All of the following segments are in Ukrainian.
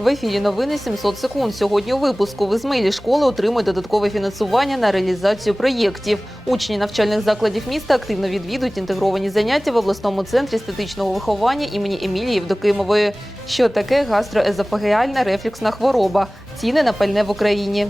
В ефірі новини 700 секунд. Сьогодні у випуску в Ізмаїлі школи отримують додаткове фінансування на реалізацію проєктів. Учні навчальних закладів міста активно відвідують інтегровані заняття в обласному центрі естетичного виховання імені Емілії Євдокимової. Що таке гастроезофагеальна рефлюксна хвороба? Ціни на пальне в Україні.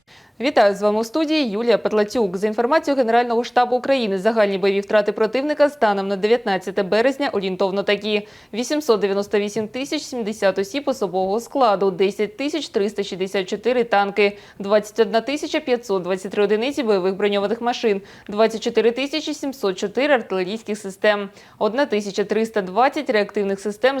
Вітаю з вами у студії Юлія Петлацюк. За інформацією Генерального штабу України, загальні бойові втрати противника станом на 19 березня орієнтовно такі: 898 тисяч 70 осіб особового складу, 10 тисяч 364 танки, 21 тисяча 523 одиниці бойових броньованих машин, 24 тисячі 704 артилерійських систем, 1 тисяча 320 реактивних систем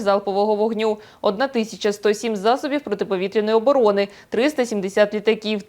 залпового вогню, 1 тисяча 107 засобів протиповітряної оборони, 370 літаків,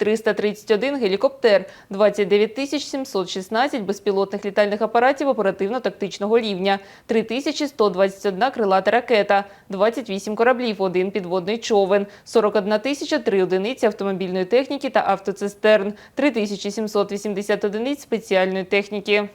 331 гелікоптер, 29 тисяч 716 безпілотних літальних апаратів оперативно-тактичного рівня, 3121 крилата ракета, 28 кораблів, 1 підводний човен, 41 тисяча 3 одиниці автомобільної техніки та автоцистерн, 3780 одиниць спеціальної техніки.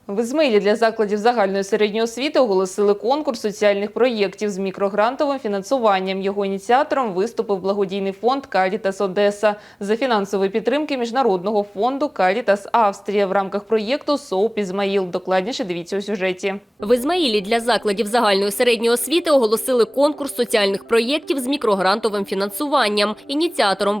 В Ізмаїлі для закладів загальної середньої освіти оголосили конкурс соціальних проєктів з мікрогрантовим фінансуванням. Його ініціатором виступив благодійний фонд Карітас Одеса за фінансової підтримки міжнародного фонду Карітас Австрія в рамках проєкту СОУП Ізмаїл. Докладніше дивіться у сюжеті. В Ізмаїлі для закладів загальної середньої освіти оголосили конкурс соціальних проєктів з мікрогрантовим фінансуванням. Ініціатором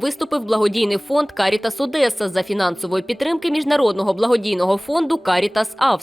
виступив благодійний фонд Карітас Одеса за фінансової підтримки міжнародного благодійного фонду Карітас Австрія.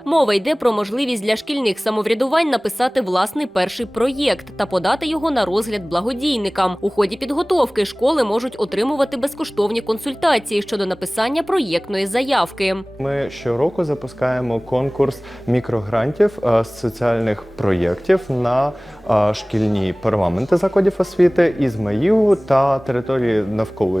Мова йде про можливість для шкільних самоврядувань написати власний перший проєкт та подати його на розгляд благодійникам. У ході підготовки школи можуть отримувати безкоштовні консультації щодо написання проєктної заявки. Ми щороку запускаємо конкурс мікрогрантів е, з соціальних проєктів на е, шкільні парламенти закладів освіти Ізмаїлу та території навколо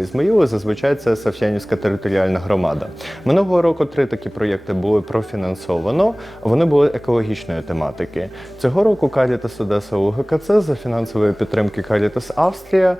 Ізмаїлу. Зазвичай це Савчанівська територіальна громада. Минулого року три такі проєкти були профінансовано. Вони були екологічної тематики. Цього року Карітас Одеса УГКЦ за фінансової підтримки Карітас Австрія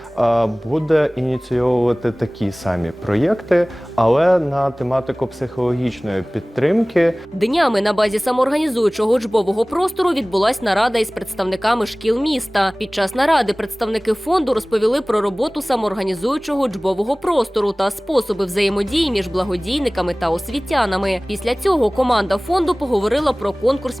буде ініційовувати такі самі проєкти, але на тематику психологічної підтримки Днями на базі самоорганізуючого учбового простору відбулась нарада із представниками шкіл міста. Під час наради представники фонду розповіли про роботу самоорганізуючого учбового простору та способи взаємодії між благодійниками та освітянами. Після цього команда фонду поговорила про конкурс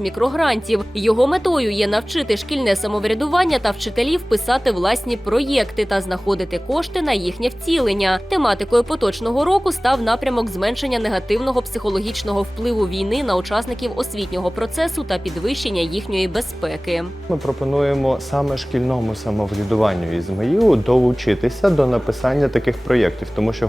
мікрогрантів. Його метою є навчити шкільне самоврядування та вчителів писати власні проєкти та знаходити кошти на їхнє втілення. Тематикою поточного року став напрямок зменшення негативного психологічного впливу війни на учасників освітнього процесу та підвищення їхньої безпеки. ми пропонуємо саме шкільному самоврядуванню Ізмаїлу долучитися до написання таких проєктів, тому що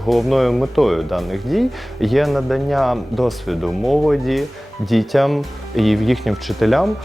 головною метою даних дій є надання досвіду молоді, дітям і їхнім вчителям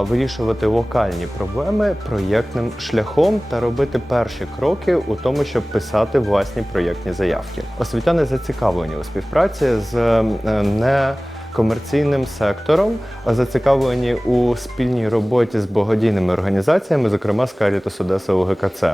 вирішувати локальні проблеми проєктним шляхом та робити перші кроки у тому, щоб писати власні проєктні заявки. Освітяни зацікавлені у співпраці з е, не комерційним сектором, зацікавлені у спільній роботі з благодійними організаціями, зокрема з Caritas Одеса УГКЦ.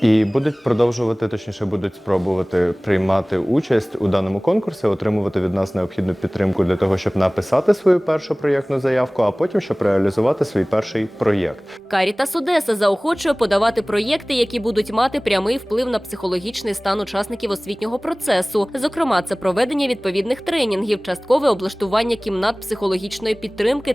І будуть продовжувати, точніше, будуть спробувати приймати участь у даному конкурсі, отримувати від нас необхідну підтримку для того, щоб написати свою першу проєктну заявку, а потім щоб реалізувати свій перший проєкт. Карітас Одеса заохочує подавати проєкти, які будуть мати прямий вплив на психологічний стан учасників освітнього процесу. Зокрема, це проведення відповідних тренінгів, часткове облаштування кімнат психологічної підтримки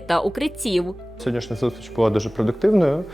та укриттів. Сьогоднішня зустріч була дуже продуктивною,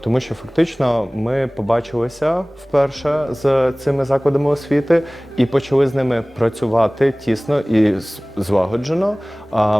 тому що фактично ми побачилися вперше з цими закладами освіти і почали з ними працювати тісно і злагоджено.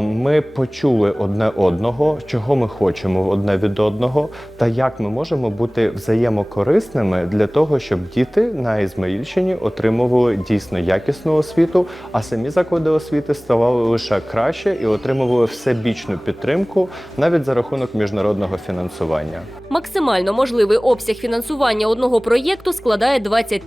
Ми почули одне одного, чого ми хочемо одне від одного, та як ми можемо бути взаємокорисними для того, щоб діти на Ізмаїльщині отримували дійсно якісну освіту, а самі заклади освіти ставали лише краще і отримували всебічну підтримку навіть за рахунок міжнародного фінансування. Максимально можливий обсяг фінансування одного проєкту складає 20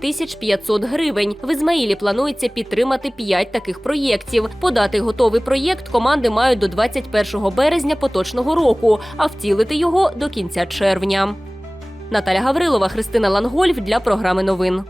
тисяч 500 гривень. В Ізмаїлі планується підтримати 5 таких проєктів. Подати готовий проєкт команди мають до 21 березня поточного року, а втілити його до кінця червня. Наталя Гаврилова, Христина Лангольф для програми новин.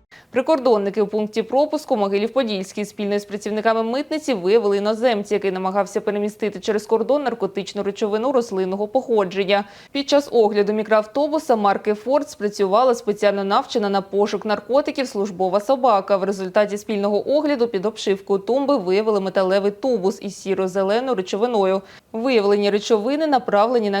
Прикордонники у пункті пропуску Могилів-Подільський спільно з працівниками митниці виявили іноземця, який намагався перемістити через кордон наркотичну речовину рослинного походження. Під час огляду мікроавтобуса марки Форд спрацювала спеціально навчена на пошук наркотиків службова собака. В результаті спільного огляду під обшивкою тумби виявили металевий тубус із сіро-зеленою речовиною. Виявлені речовини направлені на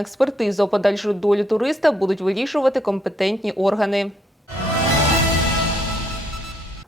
експертизу. Подальшу долю туриста будуть вирішувати компетентні органи.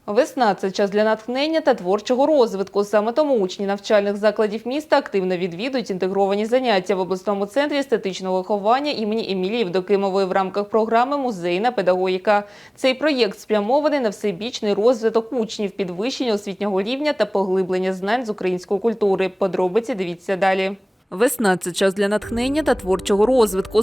Весна це час для натхнення та творчого розвитку. Саме тому учні навчальних закладів міста активно відвідують інтегровані заняття в обласному центрі естетичного виховання імені Емілії Євдокимової в рамках програми Музейна педагогіка. Цей проєкт спрямований на всебічний розвиток учнів, підвищення освітнього рівня та поглиблення знань з української культури. Подробиці дивіться далі. Весна це час для натхнення та творчого розвитку.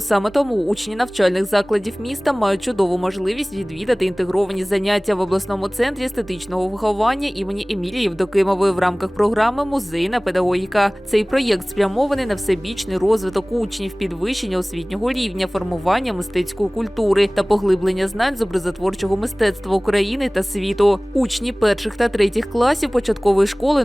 Саме тому учні навчальних закладів міста мають чудову можливість відвідати інтегровані заняття в обласному центрі естетичного виховання імені Емілії Євдокимової в рамках програми Музейна педагогіка. Цей проєкт спрямований на всебічний розвиток учнів, підвищення освітнього рівня, формування мистецької культури та поглиблення знань з образотворчого мистецтва України та світу. Учні перших та третіх класів початкової школи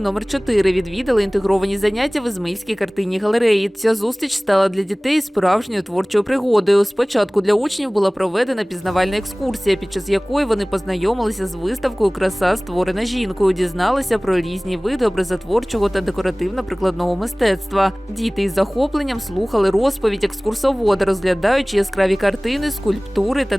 номер 4 відвідали інтегровані заняття в Ізмаїльській картинній галереї. Ця зустріч стала для дітей справжньою творчою пригодою. Спочатку для учнів була проведена пізнавальна екскурсія, під час якої вони познайомилися з виставкою Краса створена жінкою, дізналися про різні види образотворчого та декоративно-прикладного мистецтва. Діти із захопленням слухали розповідь екскурсовода, розглядаючи яскраві картини, скульптури та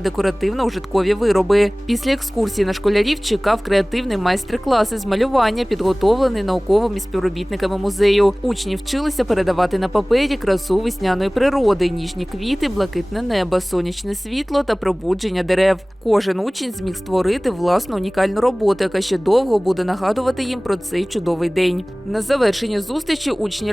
декоративно-ужиткові вироби. Після екскурсії на школярів чекав креативний майстер-клас із малювання, підготовлений науковими співробітниками музею. Учні вчилися передавати на папері красу весняної природи, ніжні квіти, блакитне небо, сонячне світло та пробудження дерев. Кожен учень зміг створити власну унікальну роботу, яка ще довго буде нагадувати їм про цей чудовий день. На завершення зустрічі учні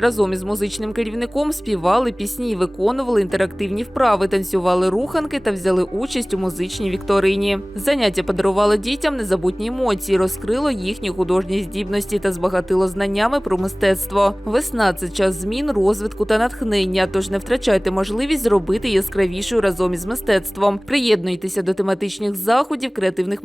разом із музичним керівником співали пісні, виконували інтерактивні вправи, танцювали руханки та взяли участь у музичній вікторині. Заняття подарувало дітям незабутні емоції, розкрило їхні художні здібності та збагатило знаннями про мистецтво. Весна це час змін, розвитку та натхнення. Тож не втрачайте можливість зробити яскравішою разом із мистецтвом. Приєднуйтеся до тематичних заходів, креативних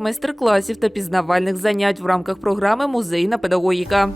майстер-класів та пізнавальних занять в рамках програми Музейна педагогіка.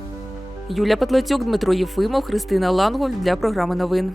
Юля Петлецюк, Дмитро Єфимов, Христина Лангольд для програми новин.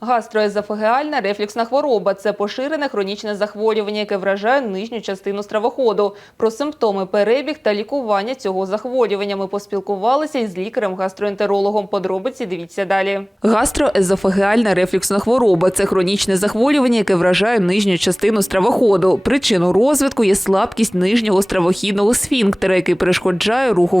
Гастроезофагеальна рефлюксна хвороба це поширене хронічне захворювання, яке вражає нижню частину стравоходу. Про симптоми, перебіг та лікування цього захворювання ми поспілкувалися із лікарем-гастроентерологом. Подробиці дивіться далі. Гастроезофагеальна рефлюксна хвороба це хронічне захворювання, яке вражає нижню частину стравоходу. Причиною розвитку є слабкість нижнього стравохідного сфінктера, який перешкоджає руху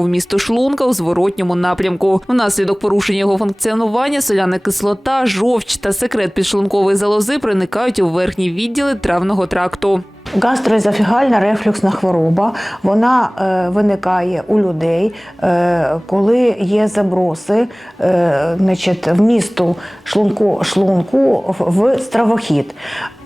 вмісту шлунка у зворотньому напрямку. Внаслідок порушення його функціонування соляна кислота, жовч та секрет підшлункової залози проникають у верхні відділи травного тракту. Гастроезофігальна рефлюксна хвороба вона е, виникає у людей, е, коли є заброси е, значить, вмісту шлунку, шлунку в стравохід.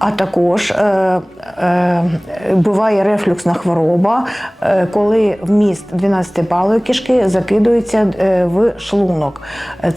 А також е, е, буває рефлюксна хвороба, е, коли вміст 12-палої кишки закидується е, в шлунок.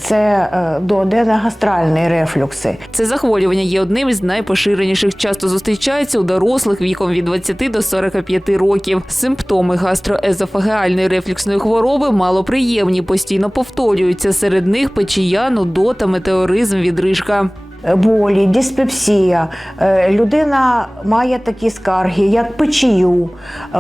Це е, дуоденогастральні рефлюкси. Це захворювання є одним із найпоширеніших. Часто зустрічається у дорослих віком від 20 до 45 років. Симптоми гастроезофагеальної рефлюксної хвороби малоприємні, постійно повторюються. Серед них печія, нудота, метеоризм, відрижка. болі, диспепсія. Е, Людина має такі скарги, як печію.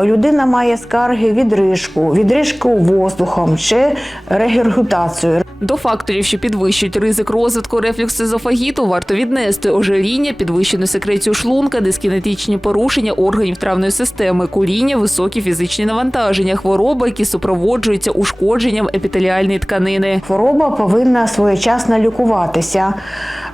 Людина має скарги відрижку, відрижку воздухом чи регургітацію. До факторів, що підвищують ризик розвитку рефлюксезофагіту, варто віднести ожиріння, підвищену секрецію шлунка, дискінетичні порушення органів травної системи, куріння, високі фізичні навантаження, хвороби, які супроводжуються ушкодженням епітеліальної тканини. Хвороба повинна своєчасно лікуватися.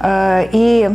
Е, І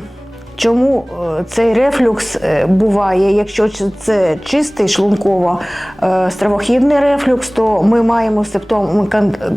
чому е, цей рефлюкс е, буває? Якщо це чистий шлунково-стравохідний рефлюкс, то ми маємо симптоми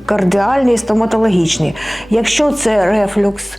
кардіальні і стоматологічні. Якщо це рефлюкс е,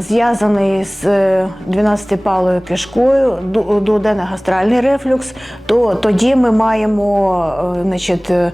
зв'язаний з 12-палою кишкою, ду- дуоденогастральний рефлюкс, то тоді ми маємо е, значить, е,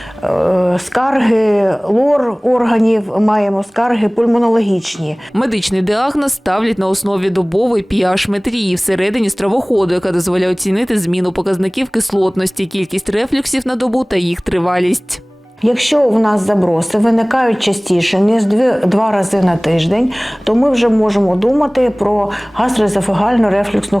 е, скарги лор органів, маємо скарги пульмонологічні. Медичний діагноз ставлять на основі добової pH-метрії всередині стравоходу, яка дозволяє оцінити зміну показників кислотності, кількість рефлюксів на добу та їх тривалість. Якщо у нас заброси виникають частіше, ніж два рази на тиждень, то ми вже можемо думати про гастроезофагальну рефлюксну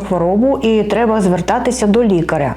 хворобу і треба звертатися до лікаря.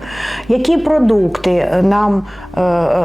Які продукти нам е,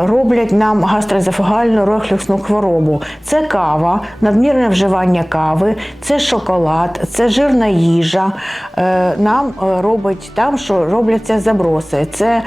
роблять нам гастроезофагальну рефлюксну хворобу? Це кава, надмірне вживання кави, це шоколад, це жирна їжа. Е, нам е, робить там, що робляться заброси. Це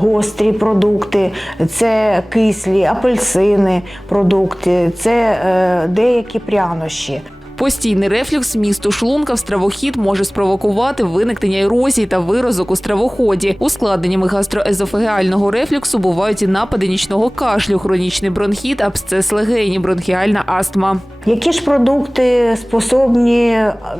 гострі продукти, це кислі, апельсини, продукти, це е, деякі прянощі. Постійний рефлюкс місту шлунка в стравохід може спровокувати виникнення ерозії та виразок у стравоході. Ускладненнями гастроезофагеального рефлюксу бувають і напади нічного кашлю, хронічний бронхіт, абсцес легені, бронхіальна астма. Які ж продукти способні е,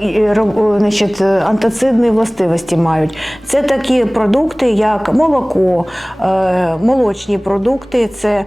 е, значить, антацидні властивості мають? Це такі продукти, як молоко, е, молочні продукти, це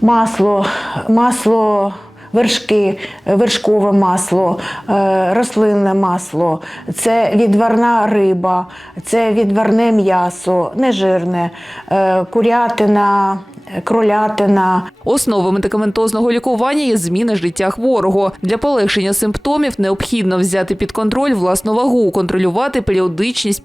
масло, масло. Вершки, вершкове масло, е, рослинне масло, це відварна риба, це відварне м'ясо, нежирне, е, курятина, кролятина, Основою медикаментозного лікування є зміна життя хворого. Для полегшення симптомів необхідно взяти під контроль власну вагу, контролювати періодичність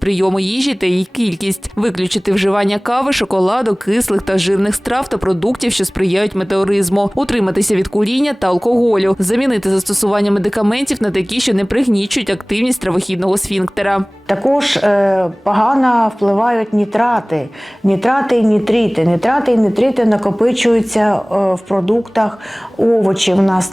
прийому їжі та її кількість, виключити вживання кави, шоколаду, кислих та жирних страв та продуктів, що сприяють метеоризму, утриматися від куріння та алкоголю, замінити застосування медикаментів на такі, що не пригнічують активність травохідного сфінктера. Також е, погано впливають нітрати, нітрати і нітрити. Нітрати і нітрити накопичуються е, в продуктах овочів у нас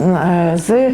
е, з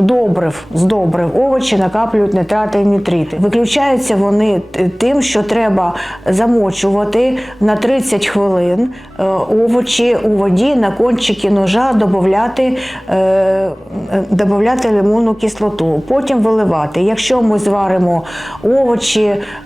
добрив, з добрив. Овочі накаплюють нітрати і нітрити. Виключаються вони тим, що треба замочувати на 30 хвилин е, овочі у воді на кончики ножа додати, е, додати лимонну кислоту, потім виливати. Якщо ми зваримо овочі,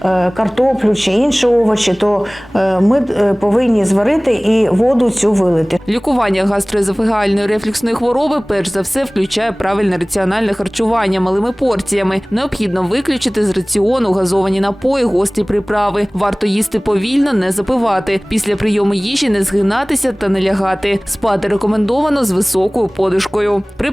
е, картоплю чи інші овочі, то е, ми е, повинні зварити і воду цю вилити. Лікування гастроезофагальної рефлюксної хвороби перш за все включає правильне раціональне харчування малими порціями. Необхідно виключити з раціону газовані напої, гострі приправи. Варто їсти повільно, не запивати. Після прийому їжі не згинатися та не лягати. Спати рекомендовано з високою подушкою. При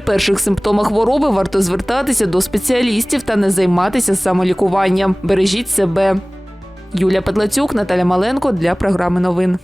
перших симптомах хвороби варто звертатися до спеціалістів та не займатися самолікуванням. Бережіть себе. Юлія Петлацюк, Наталя Маленко для програми новин.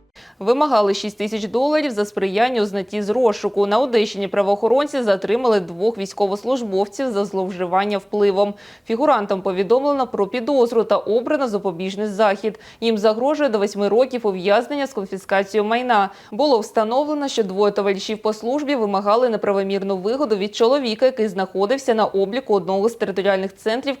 Вимагали 6 тисяч доларів за сприяння у знатті з розшуку. На Одещині правоохоронці затримали двох військовослужбовців за зловживання впливом. Фігурантам повідомлено про підозру та обрано запобіжний захід. Їм загрожує до 8 років ув'язнення з конфіскацією майна. Було встановлено, що двоє товаришів по службі вимагали неправомірну вигоду від чоловіка, який знаходився на обліку одного з територіальних центрів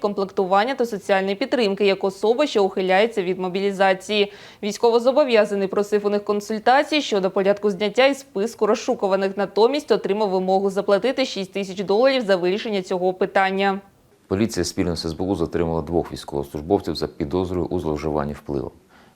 комплектування та соціальної підтримки, як особа, що ухиляється від мобілізації. Військовозобов'язаний просив у них консультацій щодо порядку зняття із списку розшукуваних. Натомість отримав вимогу заплатити 6 тисяч доларів за вирішення цього питання. Поліція спільно з СБУ затримала двох військовослужбовців за підозрою у зловживанні впливом.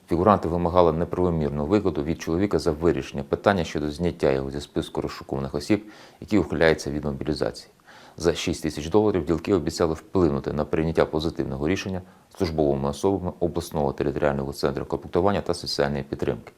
Фігуранти вимагали неправомірну вигоду від чоловіка за вирішення питання щодо зняття його зі списку розшукуваних осіб, які ухиляються від мобілізації. За 6 тисяч доларів ділки обіцяли вплинути на прийняття позитивного рішення службовими особами обласного територіального центру комплектування та соціальної підтримки.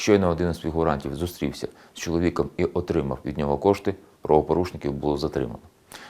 Щойно один із фігурантів зустрівся з чоловіком і отримав від нього кошти, правопорушників було затримано.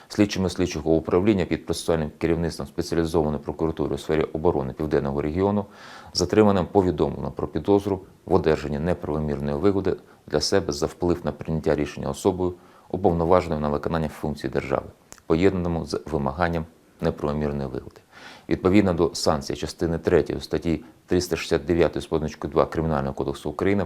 Слідчими слідчого управління під процесуальним керівництвом спеціалізованої прокуратури у сфері оборони Південного регіону затриманим повідомлено про підозру в одержанні неправомірної вигоди для себе за вплив на прийняття рішення особою, уповноваженою на виконання функцій держави, поєднаному з вимаганням неправомірної вигоди. Відповідно до санкції частини 3 статті 369 з позначкою 2 Кримінального кодексу України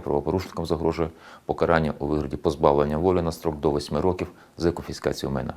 правопорушникам загрожує покарання у вигляді позбавлення волі на строк до 8 років за конфіскацію майна.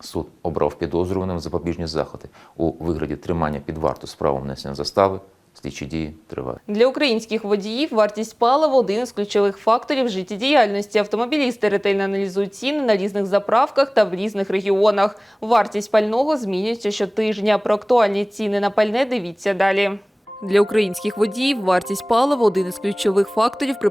Суд обрав підозрюваним запобіжні заходи у вигляді тримання під варту з правом внесення застави. Слідчі дії тривають. Для українських водіїв вартість палива один з ключових факторів життєдіяльності. Автомобілісти ретельно аналізують ціни на різних заправках та в різних регіонах. Вартість пального змінюється щотижня. Про актуальні ціни на пальне дивіться далі. Для українських водіїв вартість палива один із ключових факторів при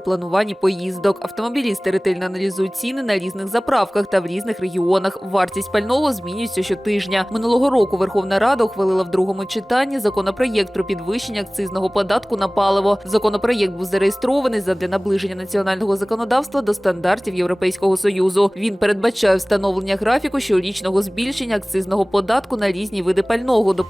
плануванні поїздок. Автомобілісти ретельно аналізують ціни на різних заправках та в різних регіонах. Вартість пального змінюється щотижня. Минулого року Верховна Рада ухвалила в другому читанні законопроєкт про підвищення акцизного податку на паливо. Законопроєкт був зареєстрований задля наближення національного законодавства до стандартів Європейського союзу. Він передбачає встановлення графіку щорічного збільшення акцизного податку на різні види пального до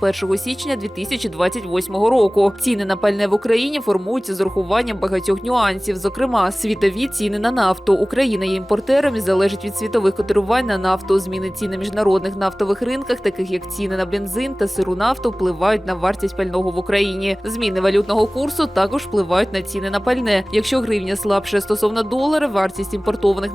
1 січня 2028 року. Ціни на пальне в Україні формуються з урахуванням багатьох нюансів, зокрема світові ціни на нафту. Україна є імпортером і залежить від світових котирувань на нафту. Зміни цін на міжнародних нафтових ринках, таких як ціни на бензин та сиру нафту, впливають на вартість пального в Україні. Зміни валютного курсу також впливають на ціни на пальне. Якщо гривня слабше стосовно долара, вартість імпортованих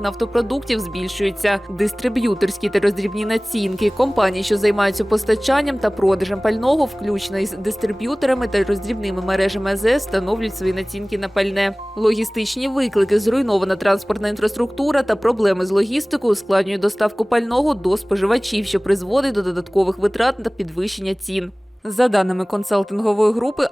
нафтопродуктів збільшується. Дистриб'юторські та роздрібні націнки компанії, що займаються постачанням та продажем пального, включно із дистриб'юторами та роздрібними мережами АЗС, встановлюють свої націнки на пальне. Логістичні виклики, зруйнована транспортна інфраструктура та проблеми з логістикою ускладнюють доставку пального до споживачів, що призводить до додаткових витрат та підвищення цін. За даними консалтингової групи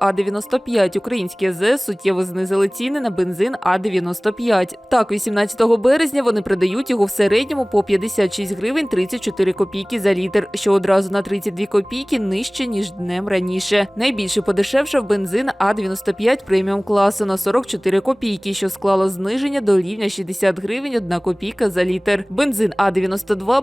А95, українські АЗС суттєво знизили ціни на бензин А95. Так, 18 березня вони продають його в середньому по 56 гривень 34 копійки за літр, що одразу на 32 копійки нижче, ніж днем раніше. Найбільше подешевшав бензин А95 преміум класу на 44 копійки, що склало зниження до рівня 60 гривень 1 копійка за літр. Бензин А92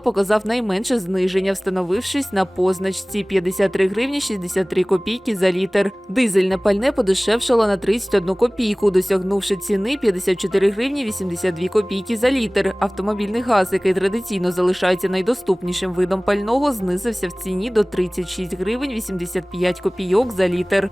показав найменше зниження, встановившись на позначці 53 гривні 63 копійки за літр. Дизельне пальне подешевшало на 31 копійку, досягнувши ціни 54 гривні 82 копійки за літр. Автомобільний газ, який традиційно залишається найдоступнішим видом пального, знизився в ціні до 36 гривень 85 копійок за літр.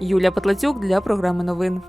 Юля Патлацюк для програми новин.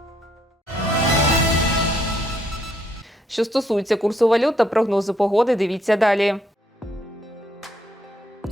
Що стосується курсу валют та прогнозу погоди, дивіться далі.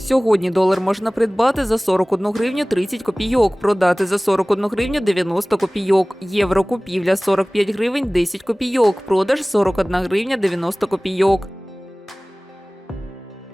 Сьогодні долар можна придбати за 41 гривню 30 копійок, продати за 41 гривню 90 копійок. Євро купівля 45 гривень 10 копійок, продаж 41 гривня 90 копійок.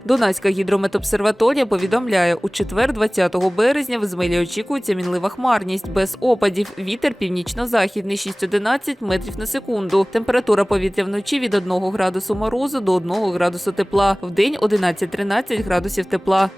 Донацька гідрометобсерваторія повідомляє, у четвер, 20 березня, в Ізмаїлі очікується мінлива хмарність без опадів. Вітер північно-західний 6-11 метрів на секунду. Температура повітря вночі від 1 градусу морозу до 1 градусу тепла. Вдень 11-13 градусів тепла.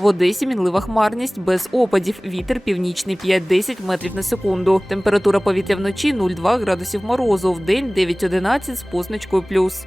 В Одесі мінлива хмарність без опадів. Вітер північний 5-10 метрів на секунду. Температура повітря вночі 0,2 градусів морозу. Вдень 9-11 з позначкою плюс.